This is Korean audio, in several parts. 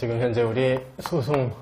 지금 현재 우리 소송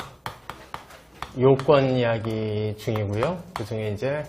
요건 이야기 중이고요. 그 중에 이제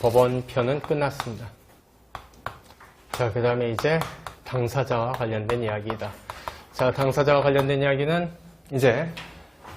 법원 편은 끝났습니다. 자, 그 다음에 이제 당사자와 관련된 이야기이다. 자, 당사자와 관련된 이야기는 이제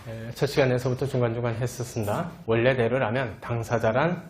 에, 첫 시간에서부터 중간중간 했었습니다. 원래대로 라면 당사자란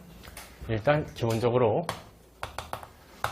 일단 기본적으로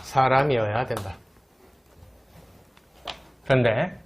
사람이어야 된다. 그런데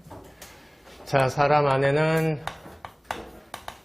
자, 사람 안에는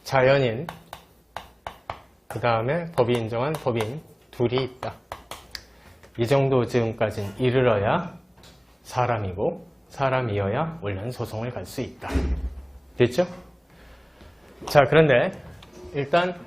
자연인, 그 다음에 법이 인정한 법인 둘이 있다. 이 정도 지금까지는 이르러야 사람이고 사람이어야 원래는 소송을 갈 수 있다. 됐죠? 자, 그런데 일단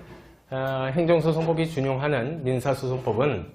어, 행정소송법이 준용하는 민사소송법은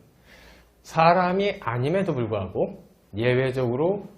사람이 아님에도 불구하고 예외적으로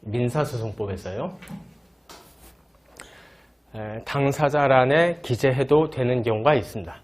민사소송법에서요. 에, 당사자란에 기재해도 되는 경우가 있습니다.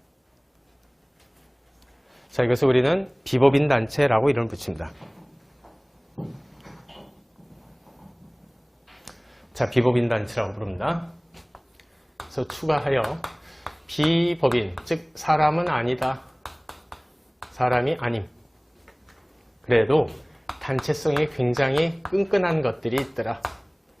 자, 이것을 우리는 비법인 단체라고 이름을 붙입니다. 자, 비법인 단체라고 부릅니다. 그래서 추가하여 비법인, 즉 사람은 아니다. 사람이 아님. 그래도 단체성이 굉장히 끈끈한 것들이 있더라.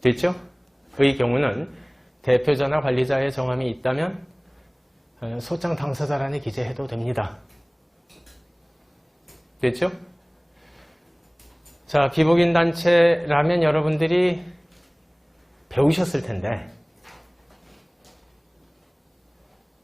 됐죠? 의 경우는 대표자나 관리자의 정함이 있다면 어, 소장 당사자란에 기재해도 됩니다. 됐죠? 자, 비복인 단체라면 여러분들이 배우셨을 텐데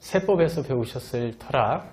세법에서 배우셨을 터라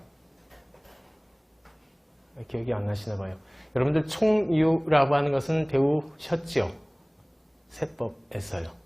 기억이 안 나시나 봐요. 여러분들 총유라고 하는 것은 배우셨지요? 세법에서요.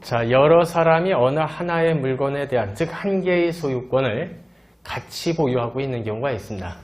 자, 여러 사람이 어느 하나의 물건에 대한, 즉, 한 개의 소유권을 같이 보유하고 있는 경우가 있습니다.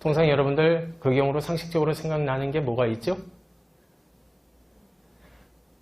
통상 여러분들 그 경우로 상식적으로 생각나는 게 뭐가 있죠?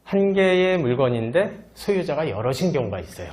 한 개의 물건인데 소유자가 여럿인 경우가 있어요.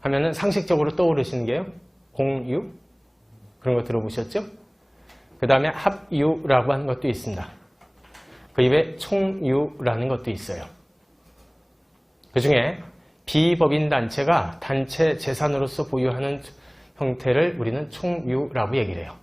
하면은 상식적으로 떠오르시는 게요? 공유? 그런 거 들어보셨죠? 그 다음에 합유라고 하는 것도 있습니다. 그 이외에 총유라는 것도 있어요. 그 중에 비법인 단체가 단체 재산으로서 보유하는 형태를 우리는 총유라고 얘기를 해요.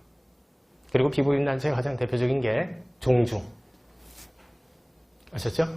그리고 비법인 단체의 가장 대표적인 게 종중. 아셨죠?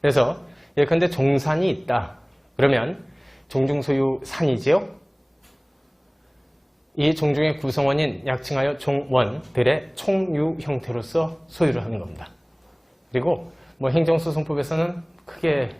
그래서 예컨대 종산이 있다. 그러면 종중 소유 산이지요? 이 종중의 구성원인 약칭하여 종원들의 총유 형태로서 소유를 하는 겁니다. 그리고 뭐 행정소송법에서는 크게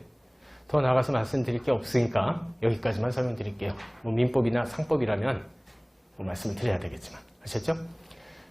더 나가서 말씀드릴 게 없으니까 여기까지만 설명드릴게요. 뭐 민법이나 상법이라면 뭐 말씀을 드려야 되겠지만 아셨죠?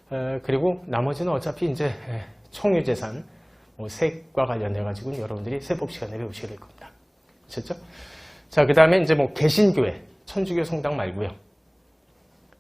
어, 그리고 나머지는 어차피 이제 총유재산 뭐 세과 관련해 가지고 여러분들이 세법 시간에 배우시게 될 겁니다. 아셨죠? 자, 그 다음에 이제 뭐 개신교회, 천주교 성당 말고요.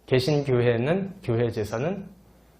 개신교회는 교회 재산은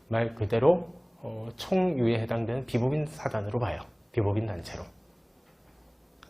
말 그대로 어, 총유에 해당되는 비법인 사단으로 봐요. 비법인 단체로.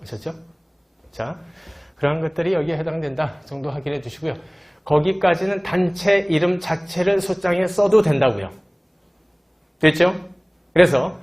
아셨죠? 자, 그러한 것들이 여기에 해당된다 정도 확인해 주시고요. 거기까지는 단체 이름 자체를 소장에 써도 된다고요. 됐죠? 그래서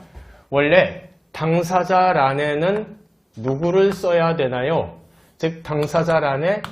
원래 당사자란에는 누구를 써야 되나요? 즉 당사자란에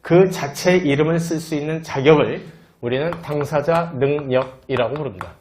그 자체 이름을 쓸 수 있는 자격을 우리는 당사자 능력이라고 부릅니다.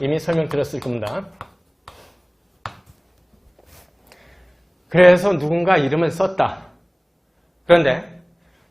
이미 설명드렸을 겁니다. 그래서 누군가 이름을 썼다. 그런데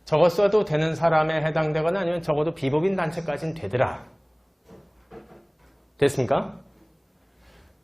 저거 써도 되는 사람에 해당되거나 아니면 적어도 비법인 단체까지는 되더라. 됐습니까?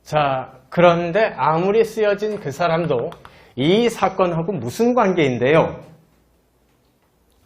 자, 그런데 아무리 쓰여진 그 사람도 이 사건하고 무슨 관계인데요?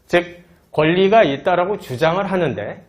즉, 권리가 있다라고 주장을 하는데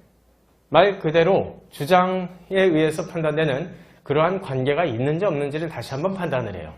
말 그대로 주장에 의해서 판단되는 그러한 관계가 있는지 없는지를 다시 한번 판단을 해요.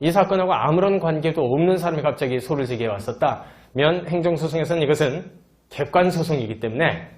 이 사건하고 아무런 관계도 없는 사람이 갑자기 소를 제기해 왔었다면 행정소송에서는 이것은 객관소송이기 때문에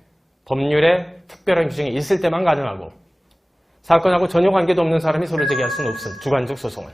법률에 특별한 규정이 있을 때만 가능하고 사건하고 전혀 관계도 없는 사람이 소를 제기할 수는 없음. 주관적 소송은.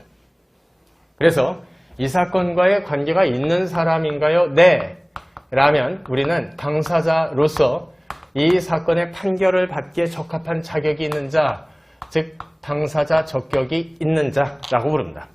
그래서 이 사건과의 관계가 있는 사람인가요? 네. 라면 우리는 당사자로서 이 사건의 판결을 받기에 적합한 자격이 있는 자, 즉 당사자 적격이 있는 자라고 부릅니다.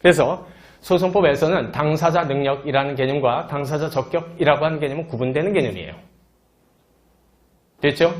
그래서 소송법에서는 당사자 능력이라는 개념과 당사자 적격이라고 하는 개념은 구분되는 개념이에요. 됐죠?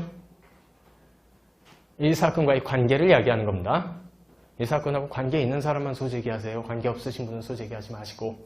이 사건과의 관계를 이야기하는 겁니다. 이 사건하고 관계 있는 사람만 소제기하세요. 관계 없으신 분은 소제기하지 마시고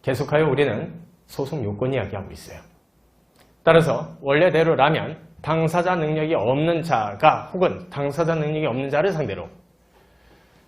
계속하여 우리는 소송 요건 이야기하고 있어요. 따라서 원래대로라면 당사자 능력이 없는 자가 혹은 당사자 능력이 없는 자를 상대로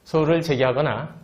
소를 제기하거나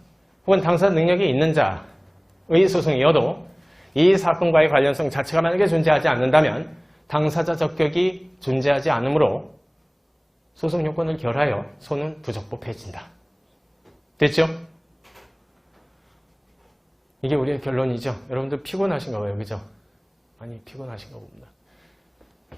혹은 당사자 능력이 있는 자의 소송이어도 이 사건과의 관련성 자체가 만약에 존재하지 않는다면 당사자 적격이 존재하지 않으므로 소송 요건을 결하여 소는 부적법해진다. 됐죠? 이게 우리의 결론이죠. 여러분들 피곤하신가 봐요. 그죠? 많이 피곤하신가 봅니다.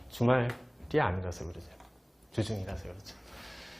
주말이 아니라서 그러죠. 주중이라서 그렇죠.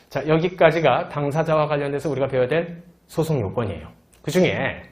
자, 여기까지가 당사자와 관련돼서 우리가 배워야 될 소송 요건이에요. 그 중에,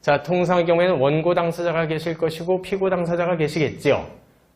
자, 통상의 경우에는 원고 당사자가 계실 것이고, 피고 당사자가 계시겠지요.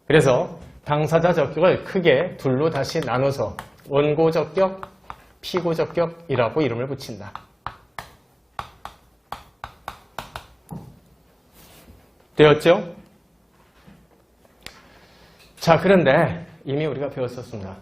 그래서 당사자 적격을 크게 둘로 다시 나눠서 원고 적격, 피고 적격이라고 이름을 붙인다. 되었죠? 자, 그런데 이미 우리가 배웠었습니다.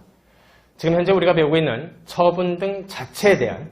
지금 현재 우리가 배우고 있는 처분 등 자체에 대한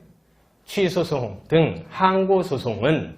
취소소송 등 항고소송은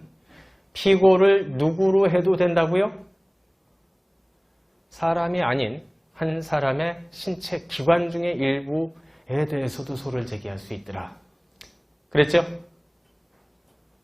피고를 누구로 해도 된다고요? 사람이 아닌 한 사람의 신체 기관 중의 일부에 대해서도 소를 제기할 수 있더라. 그랬죠?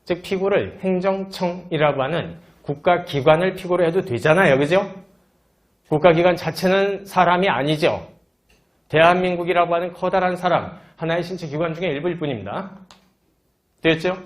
즉 피고를 행정청이라고 하는 국가기관을 피고로 해도 되잖아요. 그죠? 국가기관 자체는 사람이 아니죠. 대한민국이라고 하는 커다란 사람, 하나의 신체 기관 중에 일부일 뿐입니다. 됐죠?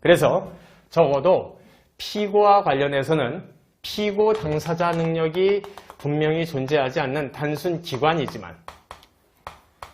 그래서 적어도 피고와 관련해서는 피고 당사자 능력이 분명히 존재하지 않는 단순 기관이지만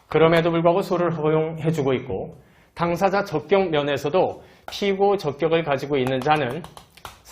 그럼에도 불구하고 소를 허용해주고 있고 당사자 적격 면에서도 피고 적격을 가지고 있는 자는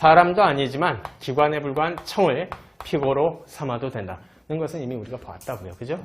사람도 아니지만 기관에 불과한 청을 피고로 삼아도 된다는 것은 이미 우리가 봤다고요. 그죠?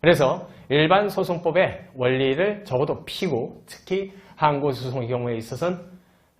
그래서 일반 소송법의 원리를 적어도 피고 특히 항고소송의 경우에 있어서는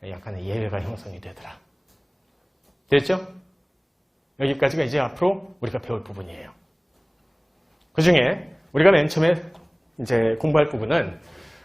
약간의 예외가 형성이 되더라. 됐죠? 여기까지가 이제 앞으로 우리가 배울 부분이에요. 그 중에 우리가 맨 처음에 이제 공부할 부분은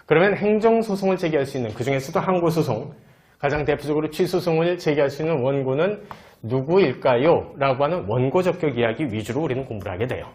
그러면 행정소송을 제기할 수 있는 그 중에서도 항고소송 가장 대표적으로 취소송을 제기할 수 있는 원고는 누구일까요? 라고 하는 원고 적격 이야기 위주로 우리는 공부를 하게 돼요.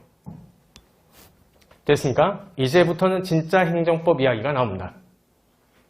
됐습니까? 이제부터는 진짜 행정법 이야기가 나옵니다.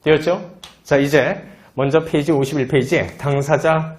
되었죠? 자, 이제 먼저 페이지 51페이지에 당사자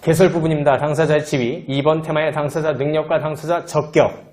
개설 부분입니다. 당사자의 지위. 2번 테마의 당사자 능력과 당사자 적격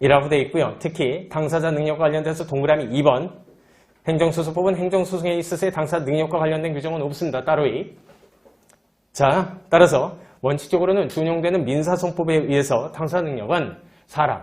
이라고 되어 있고요. 특히 당사자 능력과 관련돼서 동그라미 2번 행정소송법은 행정소송에 있어서의 당사자 능력과 관련된 규정은 없습니다. 따로이. 자, 따라서 원칙적으로는 준용되는 민사소송법에 의해서 당사자 능력은 사람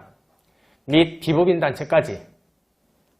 및 비법인 단체까지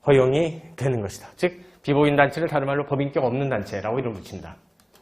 허용이 되는 것이다. 즉 비법인 단체를 다른 말로 법인격 없는 단체라고 이름 붙인다.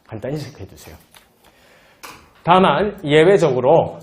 간단히 체크해 두세요. 다만 예외적으로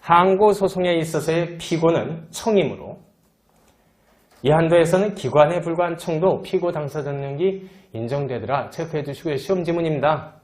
항고 소송에 있어서의 피고는 청이므로 이 한도에서는 기관에 불과한 청도 피고 당사자 능력이 인정되더라. 체크해 두시고요. 시험 지문입니다.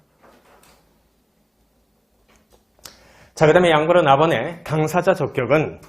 자, 그 다음에 양보로 나번에 당사자 적격은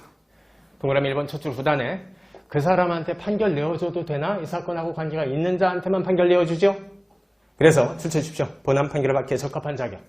동그라미 1번 첫 줄 후단에 그 사람한테 판결 내어줘도 되나? 이 사건하고 관계가 있는 자한테만 판결 내어주죠? 그래서 출처 주십시오. 본안 판결을 받기에 적합한 자격.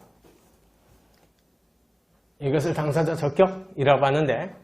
이것을 당사자 적격이라고 하는데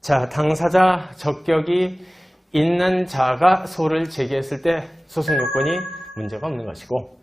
자, 당사자 적격이 있는 자가 소를 제기했을 때 소송 요건이 문제가 없는 것이고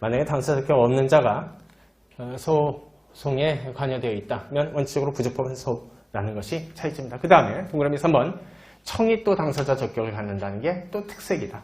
만약에 당사자 적격 없는 자가 어, 소송에 관여되어 있다면 원칙적으로 부적법한 소라는 것이 차이점이다. 그 다음에 동그라미 3번 청이 또 당사자 적격을 갖는다는 게 또 특색이다.